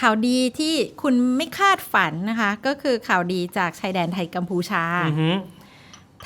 ข่าวดีที่คุณไม่คาดฝันนะคะ ก็คือข่าวดีจากชายแดนไทยกัมพูชาอือหือ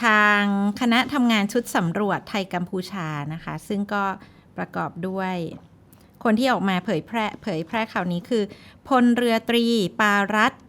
ทางคณะทำงานชุดสำรวจไทยกัมพูชานะคะ ซึ่งก็ประกอบด้วย คนที่ออกมาเผยแพร่เผยแพร่ข่าวนี้คือพลเรือตรีปารัตน์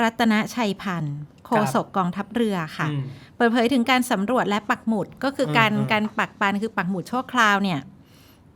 รัตนชัยพันธ์โฆษกกองทัพเรือค่ะอืมเปิดเผยถึงการสำรวจและปักหมุดก็คือการอืมอืมการปักปันคือปักหมุดชั่วคราวเนี่ย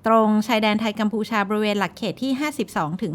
ตรงชายแดนไทยกัมพูชาบริเวณหลักเขตที่ 52ถึง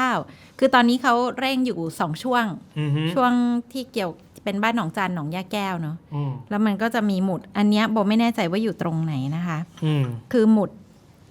59 คือตอนนี้เขาเร่งอยู่2ช่วงอือหือช่วงที่เกี่ยวเป็นบ้านหนองจานหนองยาแก้วเนาะอืมแล้วมันก็จะมีหมุดอันเนี้ยโบไม่แน่ใจว่าอยู่ตรงไหนนะคะอืมคือหมุด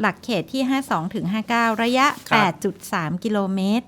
หลักเขตที่ 52ถึง59 ระยะครับ8.3 กิโลเมตร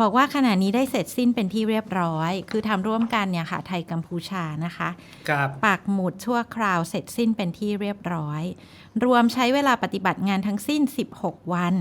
บอกว่าขณะนี้ได้เสร็จสิ้นเป็นที่เรียบร้อย คือทำร่วมกันเนี่ยค่ะไทยกัมพูชานะคะครับปักหมุดชั่วคราวเสร็จสิ้นเป็นที่เรียบร้อย รวมใช้เวลาปฏิบัติงานทั้งสิ้น 16 วัน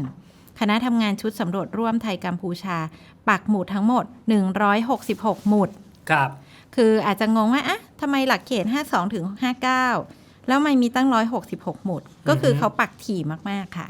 คณะทำงานชุดสำรวจร่วมไทยกัมพูชา ปักหมุดทั้งหมด 166 หมุดครับคืออาจจะงงว่าอะทำไมหลักเขต 52ถึง59 แล้วไม่มีตั้ง 166 หมุด ก็คือเขาปักถี่มาก ๆ ค่ะ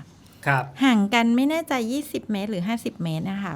ครับ ห่างกันไม่แน่ใจ 20 เมตรหรือ 50 เมตรนะคะ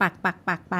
ปักปักปักไป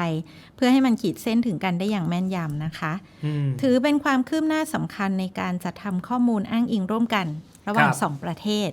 เพื่อให้มันขีดเส้นถึงกันได้อย่างแม่นยำนะคะอืมถือเป็นความคืบหน้าสำคัญในการจัดทำข้อมูลอ้างอิงร่วมกัน ระหว่างครับสองประเทศ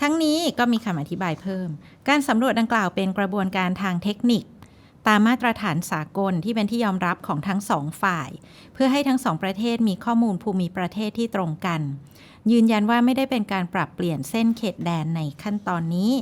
ทั้งนี้ก็มีคำอธิบายเพิ่ม การสำรวจดังกล่าวเป็นกระบวนการทางเทคนิค ตามมาตรฐานสากลที่เป็นที่ยอมรับของทั้งสองฝ่าย เพื่อให้ทั้งสองประเทศมีข้อมูลภูมิประเทศที่ตรงกัน ยืนยันว่าไม่ได้เป็นการปรับเปลี่ยนเส้นเขตแดนในขั้นตอนนี้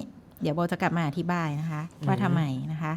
เดี๋ยวโบจะกลับมาอธิบายนะคะ ว่าทำไมนะคะ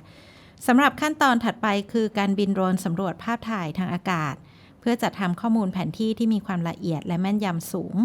สำหรับขั้นตอนถัดไปคือการบินโดรนสำรวจภาพถ่ายทางอากาศ เพื่อจัดทำข้อมูลแผนที่ที่มีความละเอียดและแม่นยำสูง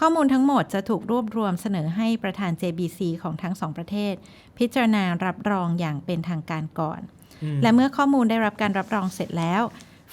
ข้อมูลทั้งหมดจะถูกรวบรวมเสนอให้ประธาน JBC ของทั้งสองประเทศ พิจารณารับรองอย่างเป็นทางการก่อนอืมและเมื่อข้อมูลได้รับการรับรองเสร็จแล้ว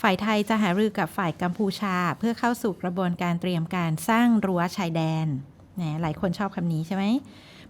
ฝ่ายไทยจะหารือกับฝ่ายกัมพูชา เพื่อเข้าสู่กระบวนการเตรียมการสร้างรั้วชายแดนแหมหลายคนชอบคำนี้ใช่ไหม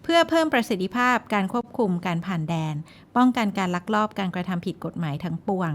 เพื่อเพิ่มประสิทธิภาพการควบคุมการผ่านแดน ป้องกันการลักลอบการกระทำผิดกฎหมายทั้งปวง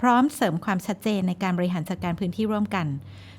พร้อมเสริมความชัดเจนในการบริหารจัดการพื้นที่ร่วมกัน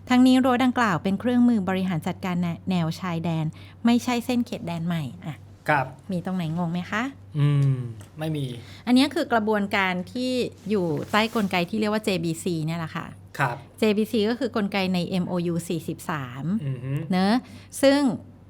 ทั้งนี้รั้วดังกล่าวเป็นเครื่องมือบริหารจัดการแนวชายแดน ไม่ใช่เส้นเขตแดนใหม่อะครับมีตรงไหนงงไหมคะ อืม ไม่มี อันนี้คือกระบวนการที่อยู่ใต้กลไกที่เรียกว่า JBC เนี่ยแหละค่ะ ครับ JBC ก็คือกลไกใน MOU 43อือหือเนอะซึ่ง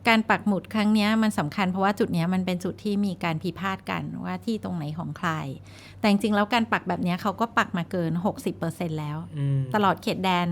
การปักหมุดครั้งเนี้ยมันสำคัญเพราะว่าจุดเนี้ยมันเป็นจุดที่มีการพิพาทกันว่าที่ตรงไหนของใคร แต่จริงๆแล้วการปักแบบเนี้ยเขาก็ปักมาเกิน 60%แล้วอืมตลอดเขตแดน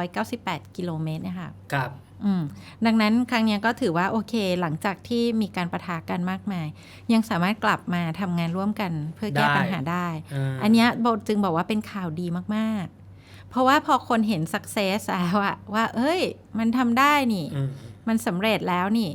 798 กิโลเมตรเนะคะครับอืมดังนั้นครั้งเนี้ยก็ถือว่าโอเคหลังจากที่มีการประทะกันมากมาย ยังสามารถกลับมาทำงานร่วมกันเพื่อแก้ได้ปัญหาได้าอันเนี้ยโบจึงบอกว่าเป็นข่าวดีมากๆ เพราะว่าพอคนเห็น success แล้วอะว่า เอ้ย มันทำได้นี่อื มมันสำเร็จแล้วนี่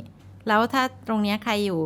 แล้วถ้าตรงเนี้ยใครอยู่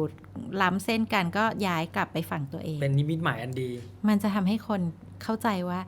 ล้ำเส้นกันก็ย้ายกลับไปฝั่งตัวเอง เป็นนิมิตหมายอันดี มันจะทำให้คนเข้าใจว่า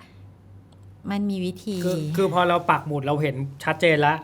มันมีวิธี คือคือพอเราปักหมุดเราเห็นชัดเจนแล้ว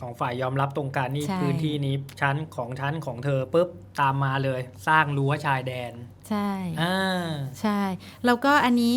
สองฝ่ายยอมรับตรงกันนี่ใช่ พื้นที่นี้ชั้นของชั้นของเธอปุ๊บตามมาเลย สร้างรั้วชายแดนใช่ อ่าใช่ แล้วก็อันนี้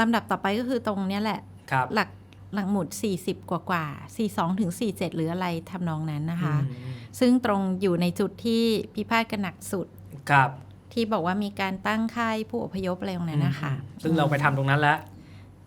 ลำดับต่อไปก็คือตรงเนี้ยแหละ ครับ หลัก หลักหมุด 40 กว่ากว่า42ถึง47 หรืออะไรทำนองนั้นนะคะอืมซึ่งตรงอยู่ในจุดที่พิพาทกันหนักสุดครับที่บอกว่ามีการตั้งค่ายผู้อพยพอะไรตรงนั้นนะคะ ซึ่งเราไปทำตรงนั้นแล้ว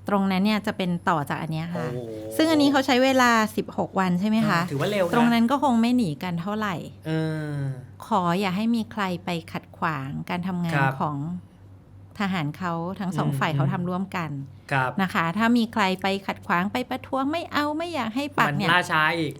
ตรงนั้นเนี่ยจะเป็นต่อจากอันเนี้ยโอ้ค่ะโหซึ่งอันนี้เขาใช้เวลา 16 วันใช่ไหมคะ ถือว่าเร็วนะตรงนั้นก็คงไม่หนีกันเท่าไหร่เออขออย่าให้มีใครไปขัดขวางการทำงานครับของ ทหารเขาทั้งสองอืมฝ่ายเขาอืมทำร่วมกันครับนะคะ ถ้ามีใครไปขัดขวางไปประท้วงไม่เอาไม่อยากให้ปักมันเนี่ยล่าช้าอีก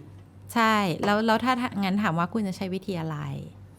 ใช่ แล้วแล้วถ้างั้นถามว่าคุณจะใช้วิธีอะไร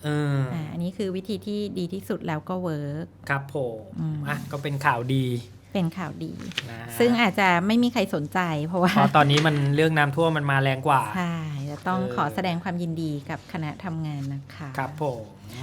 เออออ่าอันนี้คือวิธีที่ดีที่สุดแล้วก็เวิร์กครับผมอืมอะก็เป็นข่าวดีเป็นข่าวดีนะฮะซึ่งอาจจะไม่มีใครสนใจเพราะว่าเพราะตอนนี้มันเรื่องน้ำท่วมมันมาแรงกว่าใช่ จะต้องเออขอแสดงความยินดีกับคณะทำงานนะคะครับผม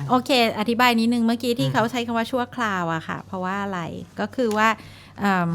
โอเค อธิบายนิดนึงเมื่อกี้ที่อืมเขาใช้คำว่าชั่วคราวอะค่ะ เพราะว่าอะไรก็คือว่าอืม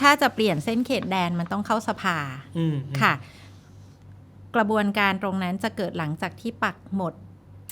ถ้าจะเปลี่ยนเส้นเขตแดนมันต้องเข้าสภาอืมค่ะ กระบวนการตรงนั้นจะเกิดหลังจากที่ปักหมด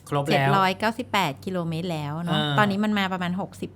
ครบแล้ว798 กิโลเมตรแล้วเนาะอ่าตอนนี้มันมาประมาณ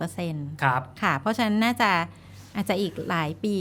60%ครับค่ะ เพราะฉะนั้นน่าจะ อาจจะอีกหลายปี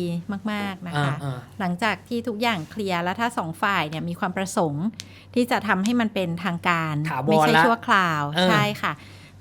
มาก ๆ นะคะอ่าหลังจากที่ทุกอย่างเคลียร์แล้วถ้าสองฝ่ายเนี่ยมีความประสงค์ที่จะทำให้มันเป็นทางการถาวรไม่ใช่ละชั่วคราวเออใช่ค่ะ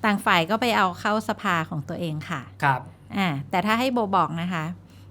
ต่างฝ่ายก็ไปเอาเข้าสภาของตัวเองค่ะครับอ่าแต่ถ้าให้โบบอกนะคะ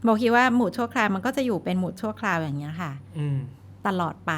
โบคิดว่าหมุดชั่วคราวมันก็จะอยู่เป็นหมุดชั่วคราวอย่างเงี้ยค่ะอืมตลอดไป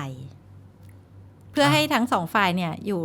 เพื่อครับให้ทั้งสองฝ่ายเนี่ยอยู่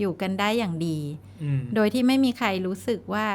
อยู่กันได้อย่างดีอืมโดยที่ไม่มีใครรู้สึกว่า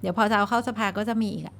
เดี๋ยวพอจะเอาเข้าสภาก็จะมีอีกอะอืม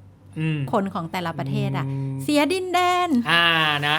คนของแต่ละประเทศอะมเสียดินแดน อ่านะ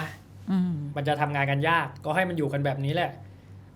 อืมมันจะทำงานกันยาก ก็ให้มันอยู่กันแบบนี้แหละ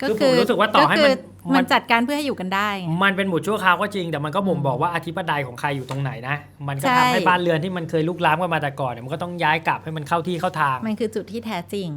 ก็คือผมรู้สึกว่าต่อให้มันก็คือมัมันนจัดการเพื่อให้อยู่กันได้ไงมันเป็นหมุดชั่วคราวก็จริง แต่มันก็บ่งบอกว่าอธิปไตยของใครอยู่ตรงไหนนะ มันก็ใช่ทำให้บ้านเรือนที่มันเคยลุกล้ำกันมาแต่ก่อนเนี่ยมันก็ต้องย้ายกลับให้มันเข้าที่เข้าทาง มันคือจุดที่แท้จริง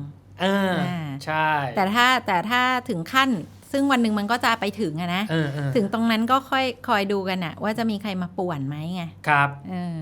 เอออ่าใช่ แต่ถ้าแต่ถ้าถึงขั้น ซึ่งวันหนึ่งมันก็จะไปถึงอะนะเออเออถึงตรงนั้นก็ค่อยคอยดูกันอะว่าจะมีใครมาป่วนไหมไง ครับ เออ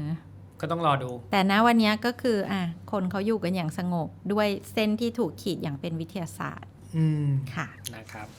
ก็ต้องรอดู แต่ณวันเนี้ยก็คืออะคนเขาอยู่กันอย่างสงบด้วยเส้นที่ถูกขีดอย่างเป็นวิทยาศาสตร์ อืมค่ะนะครับ